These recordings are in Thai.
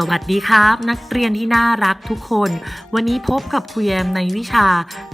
สวัสดีครับ นักเรียนที่น่ารักทุกคน วันนี้พบกับครูแยมในวิชา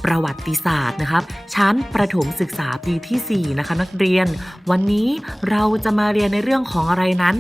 ประวัติศาสตร์นะครับ ชั้นประถมศึกษาปีที่ 4 นะคะนักเรียน วันนี้เราจะมาเรียนในเรื่องของอะไรนั้น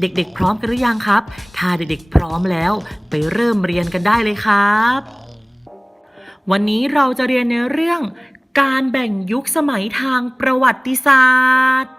เด็กๆ พร้อมกันหรือยังครับ ถ้าเด็กๆ พร้อมแล้ว ไปเริ่มเรียนกันได้เลยครับ วันนี้เราจะเรียนในเรื่อง การแบ่งยุคสมัยทางประวัติศาสตร์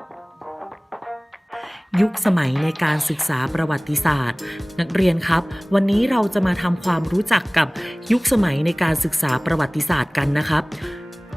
ยุคสมัยในการศึกษาประวัติศาสตร์ นักเรียนครับ วันนี้เราจะมาทำความรู้จักกับยุคสมัยในการศึกษาประวัติศาสตร์กันนะครับ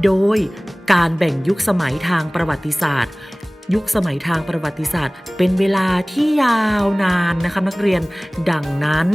โดยการแบ่งยุคสมัยทางประวัติศาสตร์ ยุคสมัยทางประวัติศาสตร์ เป็นเวลาที่ยาวนานนะครับนักเรียนดังนั้น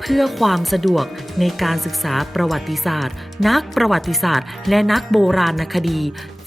เพื่อความสะดวกในการศึกษาประวัติศาสตร์ นักประวัติศาสตร์ และนักโบราณคดี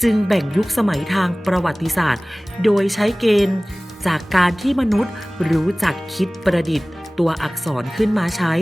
จึงแบ่งยุคสมัยทางประวัติศาสตร์ โดยใช้เกณฑ์ จากการที่มนุษย์รู้จักคิดประดิษฐ์ ตัวอักษรขึ้นมาใช้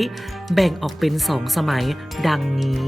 แบ่งออกเป็นสองสมัยดังนี้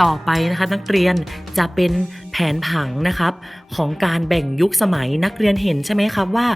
ต่อไปนะคะนักเรียนจะเป็นแผนผังนะครับ ของการแบ่งยุคสมัยนักเรียนเห็นใช่ไหมครับว่า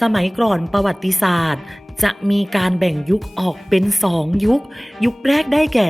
สมัยก่อนประวัติศาสตร์ จะมีการแบ่งยุคออกเป็น2ยุค ยุคแรกได้แก่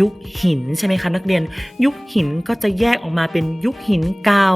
ยุคหินใช่ไหมคะนักเรียน ยุคหินก็จะแยกออกมาเป็นยุคหินเก่า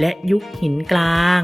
และยุคหินกลาง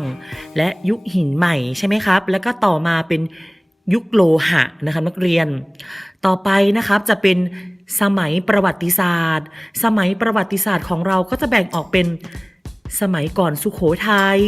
และยุคหินใหม่ใช่ไหมครับ แล้วก็ต่อมาเป็นยุคโลหะนะคะนักเรียน ต่อไปนะครับจะเป็นสมัยประวัติศาสตร์ สมัยประวัติศาสตร์ของเราก็จะแบ่งออกเป็นสมัยก่อนสุขโขทัย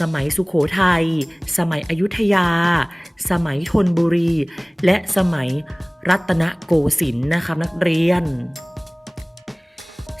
สมัยสุขโขทัย สมัยอยุธยา สมัยธนบุรี และสมัย รัตนโกสินทร์นะครับนักเรียน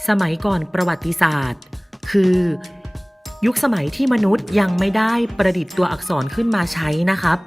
สมัยก่อนประวัติศาสตร์ คือยุคสมัยที่มนุษย์ยังไม่ได้ประดิษฐ์ตัวอักษรขึ้นมาใช้นะครับ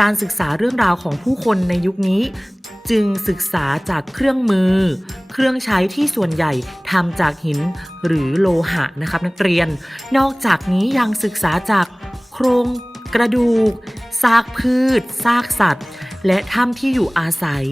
การศึกษาเรื่องราวของผู้คนในยุคนี้ จึงศึกษาจากเครื่องมือ เครื่องใช้ที่ส่วนใหญ่ทำจากหินหรือโลหะนะครับ นักเรียน นอกจากนี้ยังศึกษาจากโครงกระดูก ซากพืช ซากสัตว์ และถ้ำที่อยู่อาศัย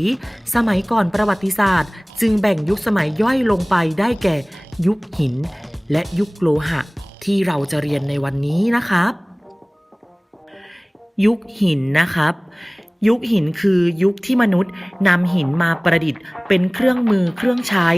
สมัยก่อนประวัติศาสตร์ จึงแบ่งยุคสมัยย่อยลงไปได้แก่ ยุคหิน และยุคโลหะ ที่เราจะเรียนในวันนี้นะครับ ยุคหินนะครับ ยุคหินคือยุคที่มนุษย์นำหินมาประดิษฐ์ เป็นเครื่องมือเครื่องใช้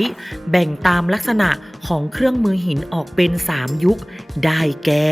แบ่งตามลักษณะของเครื่องมือหินออกเป็น 3 ยุค ได้แก่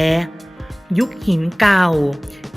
ยุคหินเก่า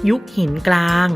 ยุคหินกลาง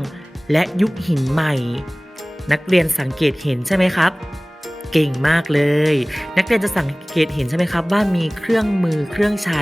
และยุคหินใหม่ นักเรียนสังเกตเห็นใช่ไหมครับ เก่งมากเลย นักเรียนจะสังเกตเห็นใช่ไหมครับว่ามีเครื่องมือเครื่องใช้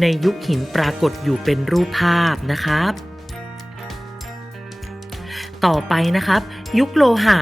ในยุคหินปรากฏอยู่เป็นรูปภาพนะครับ ต่อไปนะครับ ยุคโลหะ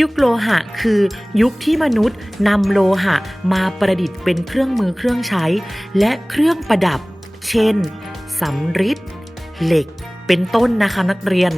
ยุคโลหะคือยุคที่มนุษย์นำโลหะมาประดิษฐ์เป็นเครื่องมือเครื่องใช้ และเครื่องประดับ เช่นสำริดเหล็กเป็นต้นนะคะนักเรียน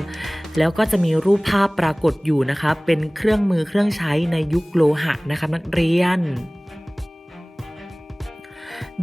แล้วก็จะมีรูปภาพปรากฏอยู่นะคะ เป็นเครื่องมือเครื่องใช้ในยุคโลหะนะคะนักเรียน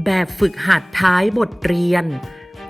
แบบฝึกหัดท้ายบทเรียน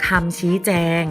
คำชี้แจง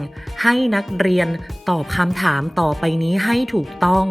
ให้นักเรียนตอบคำถามต่อไปนี้ให้ถูกต้อง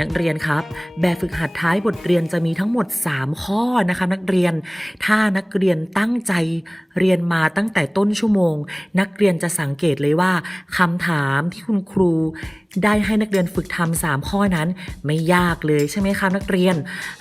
นักเรียนครับ แบบฝึกหัดท้ายบทเรียนจะมีทั้งหมด 3 ข้อนะคะนักเรียน ถ้านักเรียนตั้งใจเรียนมาตั้งแต่ต้นชั่วโมง นักเรียนจะสังเกตเลยว่าคำถามที่คุณครู ได้ให้นักเรียนฝึกทำสามข้อนั้น ไม่ยากเลยใช่ไหมคะนักเรียน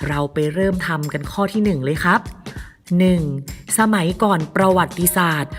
เราไปเริ่มทำกันข้อที่หนึ่งเลยครับ 1. สมัยก่อนประวัติศาสตร์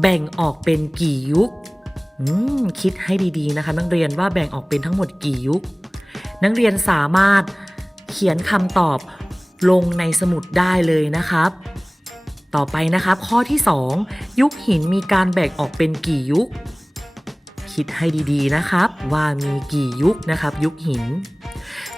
แบ่งออกเป็นกี่ยุคคิดให้ดีๆนะคะนักเรียนว่าแบ่งออกเป็นทั้งหมดกี่ยุค นักเรียนสามารถเขียนคำตอบลงในสมุดได้เลยนะครับ ต่อไปนะครับ ข้อที่ 2 ยุคหินมีการแบ่งออกเป็นกี่ยุค คิดให้ดีๆนะครับ ว่ามีกี่ยุคนะครับ ยุคหิน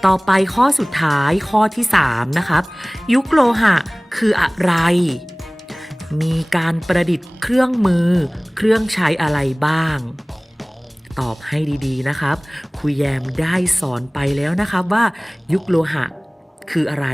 ต่อไปข้อสุดท้ายข้อที่ 3 นะครับ ยุคโลหะคืออะไร มีการประดิษฐ์เครื่องมือ เครื่องใช้อะไรบ้าง ตอบให้ดีๆนะครับครูแยมได้สอนไปแล้วนะครับว่ายุคโลหะ คืออะไร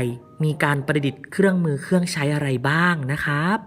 มีการประดิษฐ์เครื่องมือเครื่องใช้อะไรบ้างนะครับ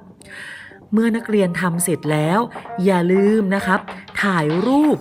เมื่อนักเรียนทำเสร็จแล้ว อย่าลืมนะครับ ถ่ายรูป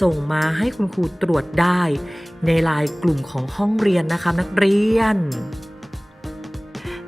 ส่งมาให้คุณครูตรวจได้ ในไลน์กลุ่มของห้องเรียนนะครับนักเรียน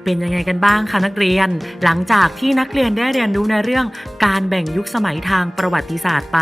เป็นยังไงกันบ้างคะนักเรียน หลังจากที่นักเรียนได้เรียนรู้ในเรื่องการแบ่งยุคสมัยทางประวัติศาสตร์ไป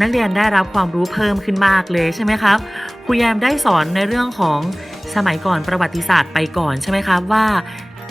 นักเรียนได้รับความรู้เพิ่มขึ้นมากเลยใช่ไหมครับครูแยมได้สอนในเรื่องของสมัยก่อนประวัติศาสตร์ไปก่อนใช่ไหมครับว่า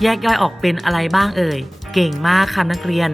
แยกย่อยออกเป็นอะไรบ้างเอ่ยเก่งมากค่ะนักเรียน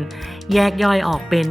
แยกย่อยออกเป็น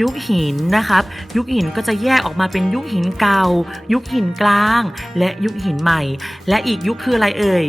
ยุคหินนะครับ ยุคหินก็จะแยกออกมาเป็นยุคหินเก่า ยุคหินกลาง และยุคหินใหม่ และอีกยุคคืออะไรเอ่ย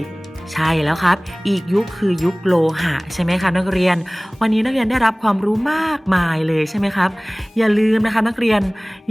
ใช่แล้วครับ อีกยุคคือยุคโลหะใช่ไหมคะนักเรียน วันนี้นักเรียนได้รับความรู้มากมายเลยใช่ไหมครับ อย่าลืมนะคะนักเรียน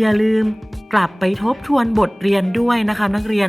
อย่าลืมกลับไปทบทวนบทเรียนด้วยนะคะนักเรียน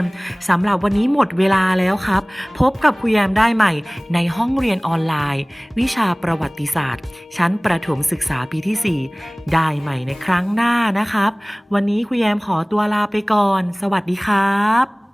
สำหรับวันนี้หมดเวลาแล้วครับ พบกับครูแยมได้ใหม่ในห้องเรียนออนไลน์ วิชาประวัติศาสตร์ ชั้นประถมศึกษาปีที่ 4 ได้ใหม่ในครั้งหน้านะครับ วันนี้ครูแยมขอตัวลาไปก่อน สวัสดีครับ